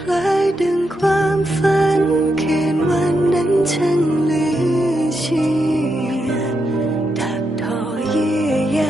คล้ายดึงความฝันคืนวันนั้นฉันลือชื่อถักทอเยื่อใย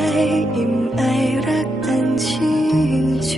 อิ่มไอรักอันชื่นช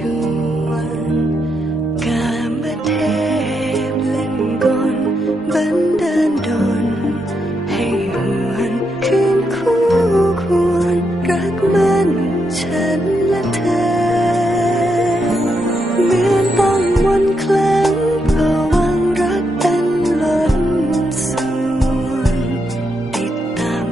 วนกามเทพเล่นกลบันดาลดอน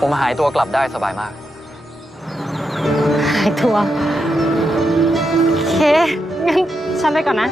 ผมหายตัวกลับได้สบายมาก หายตัว เค งั้นฉันไปก่อนนะ